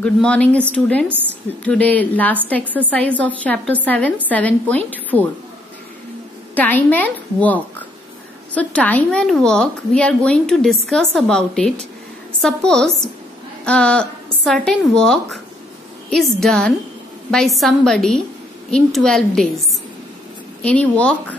Good morning students. Today last exercise of chapter 7, 7.4. Time and work. So time and work we are going to discuss about it. Suppose uh, certain work is done by somebody in 12 days. Any work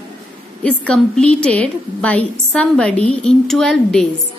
is completed by somebody in 12 days.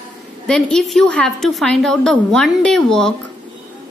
Then if you have to find out the one day work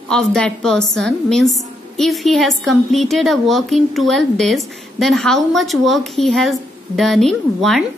of that person means if he has completed a work in 12 days then how much work he has done in one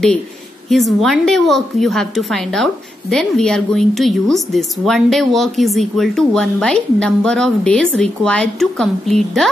day? His one day work you have to find out then we are going to use this. One day work is equal to 1 by number of days required to complete the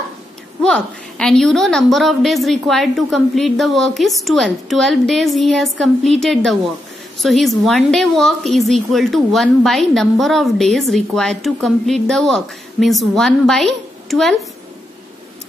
work. And you know number of days required to complete the work is 12 12 days he has completed the work so his one day work is equal to 1 by number of days required to complete the work. Means 1 by 12.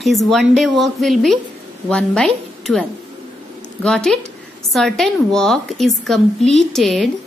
His one day work will be 1 by 12. Got it? Certain work is completed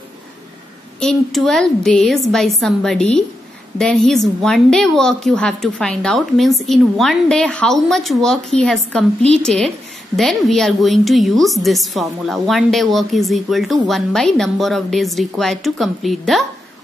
in 12 days by somebody then his one day work you have to find out means in one day how much work he has completed then we are going to use this formula. One day work is equal to 1 by number of days required to complete the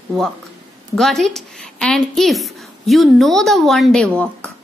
work. Got it? And if you know the one day work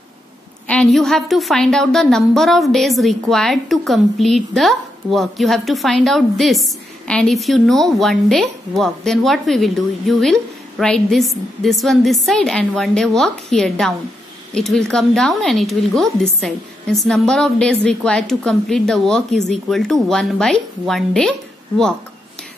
and you have to find out the number of days required to complete the work. You have to find out this and if you know one day work then what we will do? You will write this this one this side and one day work here down. It will come down and it will go this side. Means number of days required to complete the work is equal to 1 by 1 day work.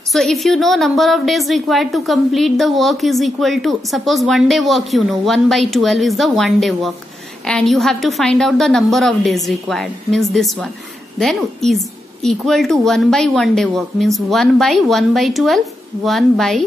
So if you know number of days required to complete the work is equal to suppose 1 day work you know 1 by 12 is the 1 day work and you have to find out the number of days required. Means this one. Then is equal to 1 by 1 day work means 1 by 1 by 12 1 by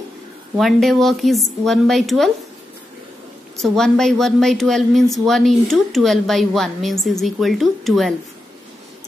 1 day work is 1 by 12 so 1 by 1 by 12 means 1 into 12 by 1 means is equal to 12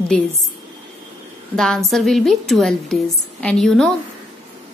days. The answer will be 12 days. And you know,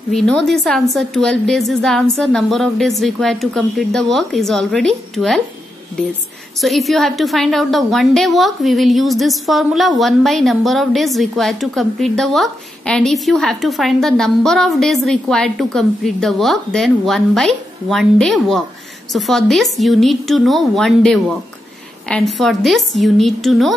we know this answer 12 days is the answer. Number of days required to complete the work is already 12 days. So if you have to find out the one day work, we will use this formula 1 by number of days required to complete the work. And if you have to find the number of days required to complete the work, then 1 by one day work. So for this you need to know one day work and for this you need to know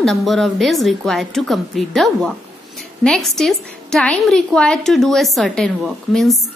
number of days required to complete the work. Next is time required to do a certain work means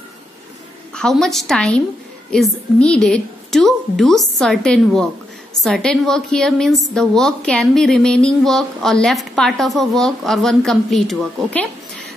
how much time is needed to do certain work. Certain work here means the work can be remaining work or left part of a work or one complete work. Okay.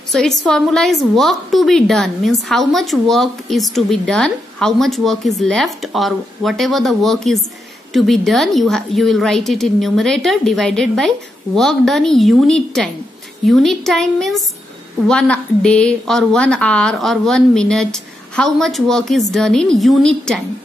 So its formula is work to be done means how much work is to be done, how much work is left or whatever the work is to be done you you will write it in numerator divided by work done in unit time. Unit time means one day or one hour or one minute how much work is done in unit time.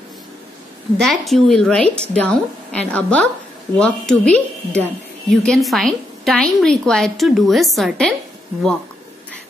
That you will write down and above work to be done. You can find time required to do a certain work.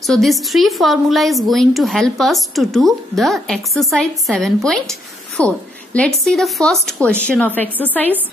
So this three formula is going to help us to do the exercise 7.4. Let's see the first question of exercise.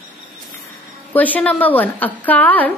Question number 1. A car,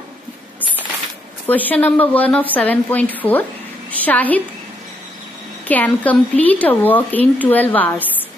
question number 1 of 7.4. Shahid can complete a work in 12 hours.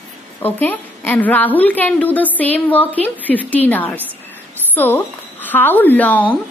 Okay. And Rahul can do the same work in 15 hours. So, how long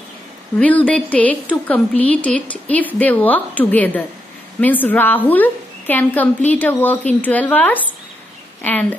will they take to complete it if they work together? Means Rahul can complete a work in 12 hours and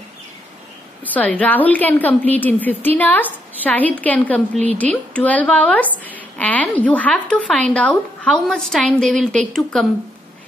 sorry Rahul can complete in 15 hours Shahid can complete in 12 hours and you have to find out how much time they will take to come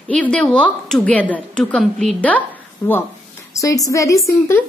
if they work together to complete the work. So it's very simple.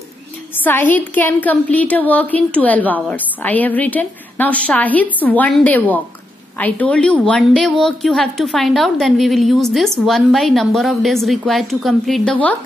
Shahid can complete a work in 12 hours. I have written. Now Shahid's one day work. I told you one day work you have to find out then we will use this 1 by number of days required to complete the work.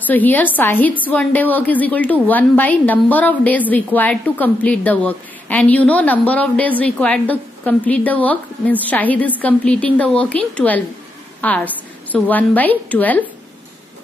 So here Shahid's one day work is equal to 1 by number of days required to complete the work. And you know number of days required to complete the work means Shahid is completing the work in 12 hours. So 1 by 12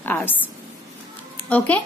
hours. Okay.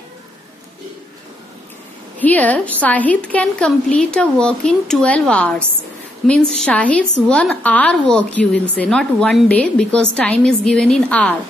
Here, Shahid can complete a work in 12 hours. Means Shahid's one hour work you will say, not one day because time is given in hour.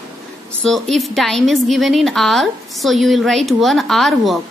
So if time is given in hour, so you will write one hour work.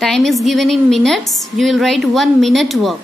Time is given in minutes, you will write one minute work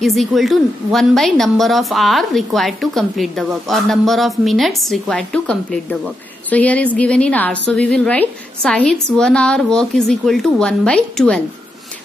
is equal to 1 by number of hour required to complete the work or number of minutes required to complete the work. So here is given in hours. So we will write Shahid's 1 hour work is equal to 1 by 12.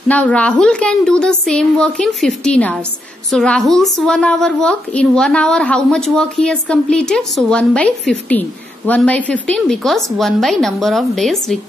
Now Rahul can do the same work in 15 hours. So Rahul's 1 hour work in 1 hour how much work he has completed? So 1 by 15. 1 by 15 because 1 by number of days re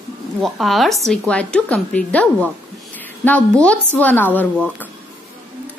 hours required to complete the work. Now both's 1 hour work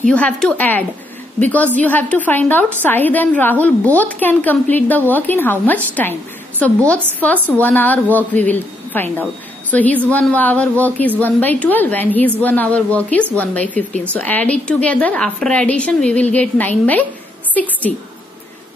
you have to add because you have to find out Shahid and Rahul both can complete the work in how much time. So both's first 1 hour work we will find out. So his 1 hour work is 1 by 12 and his 1 hour work is 1 by 15. So add it together. After addition we will get 9 by 60.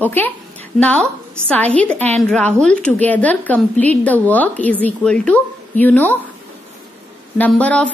Okay. Now Shahid and Rahul together complete the work is equal to you know number of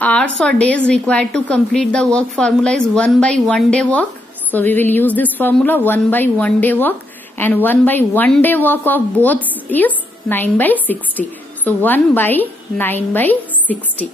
hours or days required to complete the work formula is 1 by 1 day work. So we will use this formula 1 by 1 day work and 1 by 1 day work of both is 9 by 60. So 1 by 9 by 60.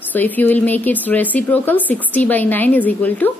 So if you will make its reciprocal 60 by 9 is equal to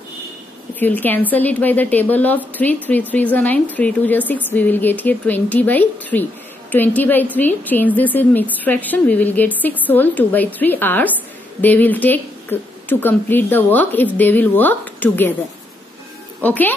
if you will cancel it by the table of 3 3 3 is a 9 3 2 is 6 we will get here 20 by 3 20 by 3 change this in mixed fraction we will get 6 whole 2 by 3 hours they will take to complete the work if they will work together. Okay.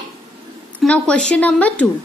Now question number 2.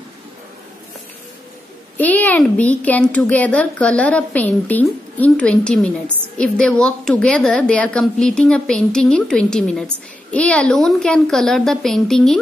A and B can together color a painting in 20 minutes. If they work together, they are completing a painting in 20 minutes. A alone can color the painting in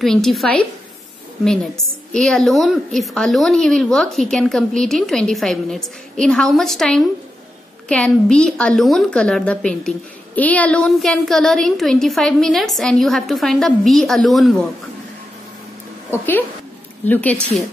25 minutes. A alone, if alone he will work, he can complete in 25 minutes. In how much time can B alone color the painting. A alone can color in 25 minutes and you have to find the B alone work. Okay. Look at here.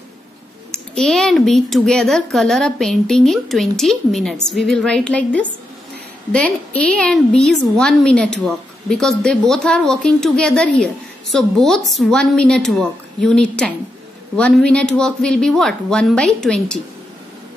A and B together color a painting in 20 minutes. We will write like this. Then A and B's 1 minute work because they both are working together here. So both's 1 minute work unit time. 1 minute work will be what? 1 by 20.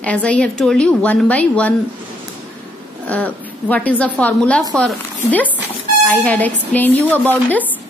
As I have told you 1 by 1 uh, what is the formula for this I had explained you about this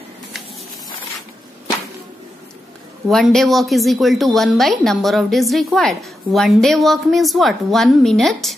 one day work is equal to 1 by number of days required. One day work means what? One minute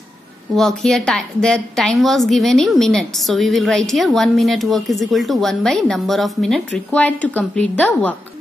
work here time that time was given in minutes. So we will write here one minute work is equal to 1 by number of minutes required to complete the work.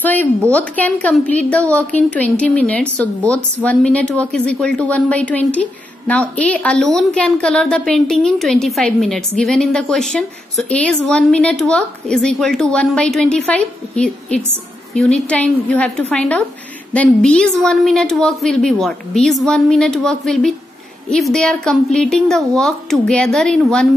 So if both can complete the work in 20 minutes so both's 1 minute work is equal to 1 by 20 now A alone can color the painting in 25 minutes given in the question. So A's 1 minute work is equal to 1 by 25. He, its unit time you have to find out. Then B's 1 minute work will be what? B's 1 minute work will be if they are completing the work together in 1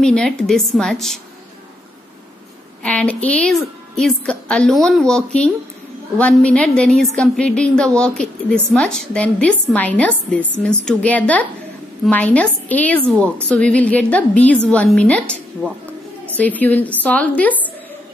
minute this much and A is, is alone working 1 minute then he is completing the work this much then this minus this means together minus A's work. So we will get the B's 1 minute work. So if you will solve this,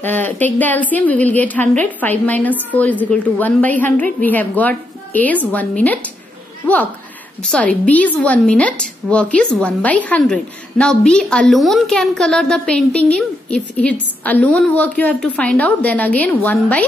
uh, take the LCM, we will get 100. 5 minus 4 is equal to 1 by 100. We have got A's 1 minute work. Sorry, B is 1 minute work is 1 by 100. Now B alone can color the painting in. If it's alone work you have to find out, then again 1 by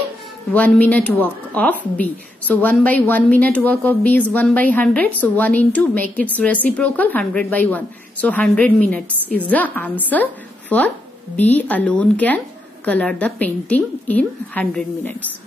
1 minute work of B. So 1 by 1 minute work of B is 1 by 100. So 1 into make its reciprocal 100 by 1. So 100 minutes is the answer for B alone can color the painting in 100 minutes.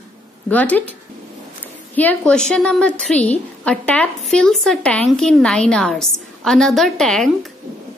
Got it? Here question number 3. A tap fills a tank in 9 hours. Another tank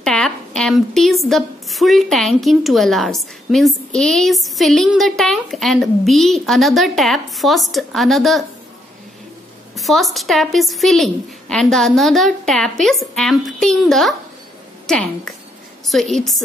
tap empties the full tank in 12 hours means A is filling the tank and B another tap first another first tap is filling and the another tap is emptying the tank so it's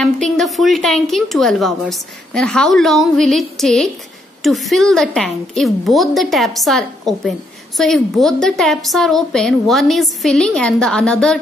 emptying the full tank in 12 hours then how long will it take to fill the tank if both the taps are open so if both the taps are open one is filling and the another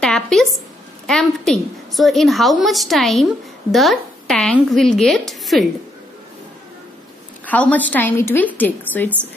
tap is emptying. So in how much time the tank will get filled? How much time it will take? So it's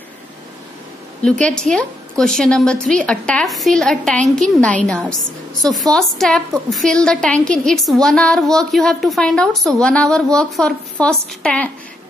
look at here question number 3 a tap fill a tank in 9 hours so first tap fill the tank in it's 1 hour work you have to find out so 1 hour work for first ta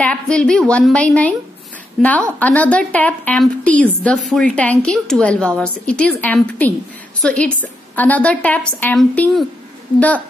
tap will be 1 by 9 now another tap empties the full tank in 12 hours. It is emptying. So it's another taps emptying the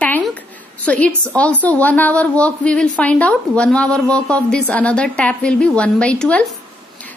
tank. So it's also 1 hour work we will find out. 1 hour work of this another tap will be 1 by 12.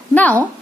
Now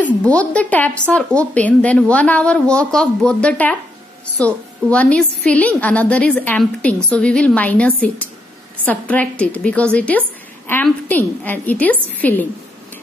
if both the taps are open then 1 hour work of both the tap. So one is filling another is emptying. So we will minus it. Subtract it because it is emptying and it is filling.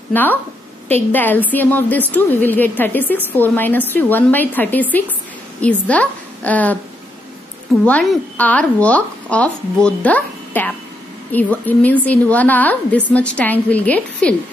Now take the LCM of these two we will get 36 4 minus 3 1 by 36 is the uh, 1 hour work of both the tap. It means in 1 hour this much tank will get filled.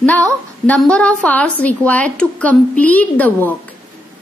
Now number of hours required to complete the work.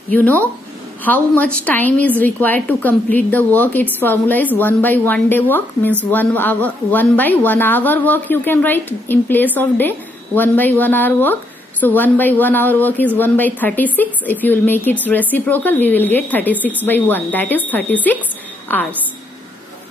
You know how much time is required to complete the work? Its formula is 1 by 1 day work means 1 hour 1 by 1 hour work you can write in place of day. 1 by 1 hour work. So 1 by 1 hour work is 1 by 36 if you will make it reciprocal we will get 36 by 1 that is 36 hours.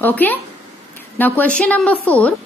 Okay? Now question number 4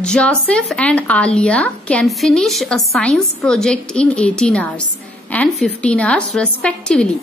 Joseph and Alia can finish a science project in 18 hours and 15 hours respectively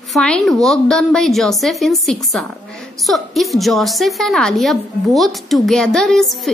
find work done by Joseph in 6 hours. So if Joseph and Alia both together is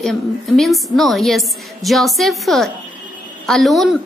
means no yes Joseph uh, alone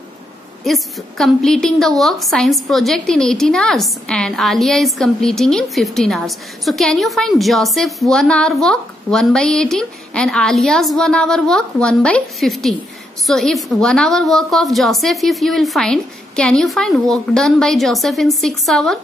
is completing the work science project in 18 hours and Alia is completing in 15 hours. So can you find Joseph 1 hour work 1 by 18 and Alia's 1 hour work 1 by 15. So if 1 hour work of Joseph if you will find can you find work done by Joseph in 6 hour?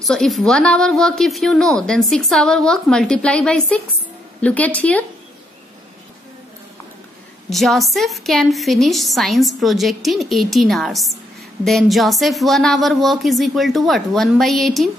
So if 1 hour work if you know then 6 hour work multiply by 6. Look at here. Joseph can finish science project in 18 hours. Then Joseph 1 hour work is equal to what? 1 by 18.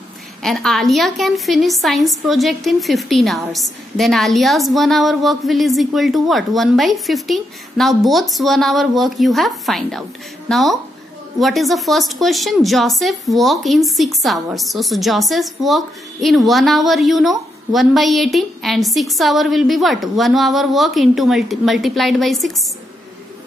And Alia can finish science project in 15 hours. Then Alia's 1 hour work will is equal to what? 1 by 15. Now both's 1 hour work you have find out. Now what is the first question? Joseph work in 6 hours. So, so Joseph work in 1 hour you know 1 by 18 and 6 hour will be what? 1 hour work into multi multiplied by 6.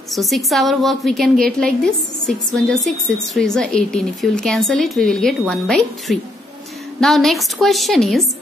So 6 hour work we can get like this. 6 1 is 6, 6 3 is 18. If you will cancel it we will get 1 by 3. Now next question is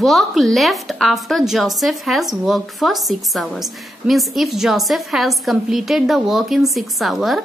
work left after Joseph has worked for 6 hours. Means if Joseph has completed the work in 6 hour,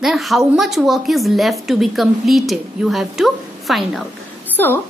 then how much work is left to be completed? You have to find out. So,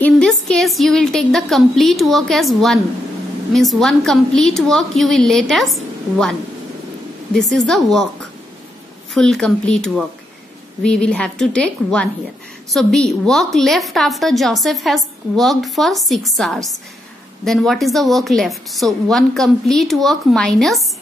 in this case, you will take the complete work as 1. Means one complete work you will let as 1. This is the work. Full complete work. We will have to take 1 here. So B, work left after Joseph has worked for 6 hours. Then what is the work left? So one complete work minus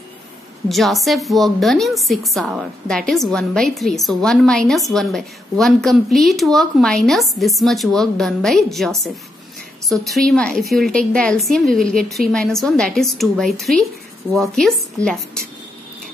Joseph work done in 6 hours. That is 1 by 3. So 1 minus 1 by 1 complete work minus this much work done by Joseph. So 3 if you will take the LCM we will get 3 minus 1 that is 2 by 3 work is left.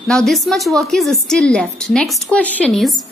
Now this much work is still left. Next question is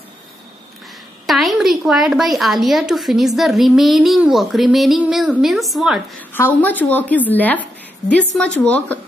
time required by Alia to finish the remaining work. Remaining mean, means what? How much work is left? This much work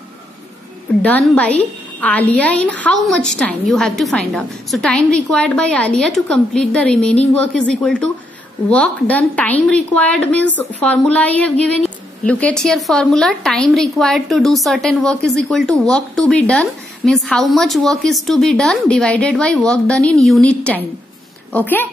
done by Alia in how much time? You have to find out. So time required by Alia to complete the remaining work is equal to work done. Time required means formula I have given you. Look at here formula. Time required to do certain work is equal to work to be done means how much work is to be done divided by work done in unit time. Okay.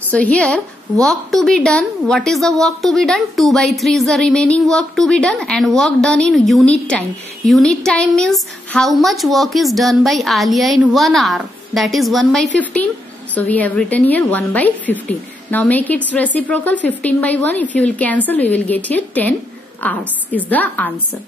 So here work to be done. What is the work to be done? 2 by 3 is the remaining work to be done and work done in unit time. Unit time means how much work is done by Alia in 1 hour. That is 1 by 15. So we have written here 1 by 15. Now make its reciprocal 15 by 1. If you will cancel we will get here 10 hours is the answer.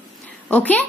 Okay.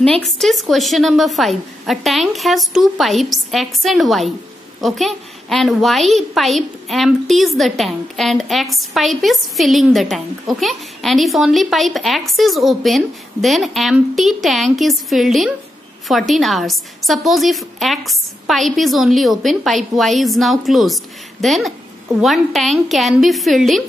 Next is question number 5. A tank has two pipes X and Y. Okay and y pipe empties the tank and x pipe is filling the tank okay? And if only pipe x is open then empty tank is filled in 14 hours. Suppose if x pipe is only open pipe y is now closed then one tank can be filled in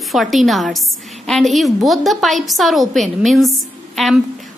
14 hours. And if both the pipes are open means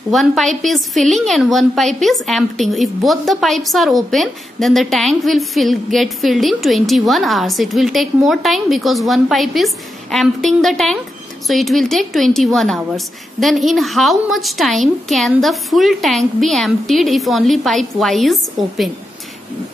one pipe is filling and one pipe is emptying. If both the pipes are open then the tank will fill get filled in 21 hours. It will take more time because one pipe is emptying the tank so it will take 21 hours. Then in how much time can the full tank be emptied if only pipe y is open?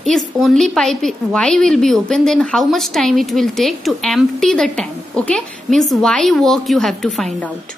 If only pipe y will be open then how much time it will take to empty the tank? Okay? Means y work you have to find out.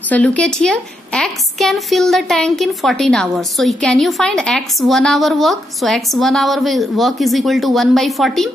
So look at here x can fill the tank in 14 hours. So can you find x 1 hour work? So x 1 hour work is equal to 1 by 14.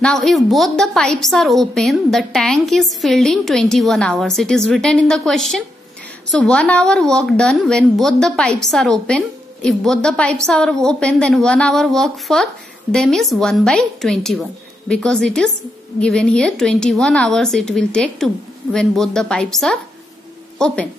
Now if both the pipes are open, the tank is filled in 21 hours. It is written in the question. So 1 hour work done when both the pipes are open. If both the pipes are open then 1 hour work for them is 1 by 21. Because it is given here 21 hours it will take to when both the pipes are open.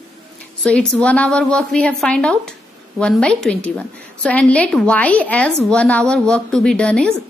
So it's 1 hour work we have find out 1 by 21. So and let y as 1 hour work to be done is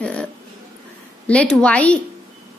uh, let y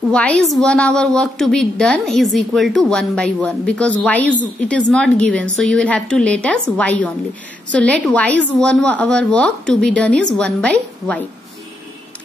y is 1 hour work to be done is equal to 1 by 1 because y is it is not given so you will have to let as y only. So let y is 1 hour work to be done is 1 by y.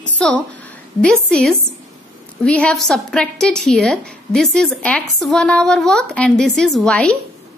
So this is we have subtracted here this is x 1 hour work and this is y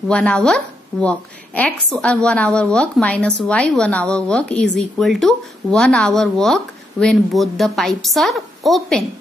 1 hour work. X uh, 1 hour work minus Y 1 hour work is equal to 1 hour work when both the pipes are open.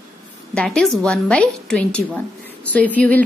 That is 1 by 21. So if you will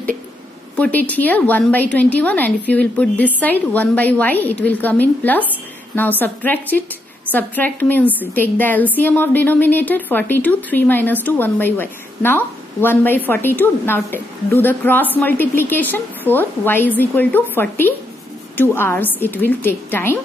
put it here 1 by 21 and if you will put this side 1 by Y it will come in plus. Now subtract it. Subtract means take the LCM of denominator 42 3 minus 2 1 by Y. Now 1 by 42. Now do the cross multiplication for y is equal to 42 hours. It will take time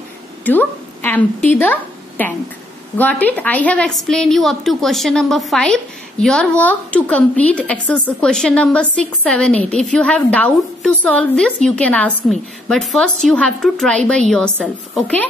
to empty the tank. Got it? I have explained you up to question number 5. Your work to complete exercise question number 6, 7, 8. If you have doubt to solve this, you can ask me. But first you have to try by yourself. Okay?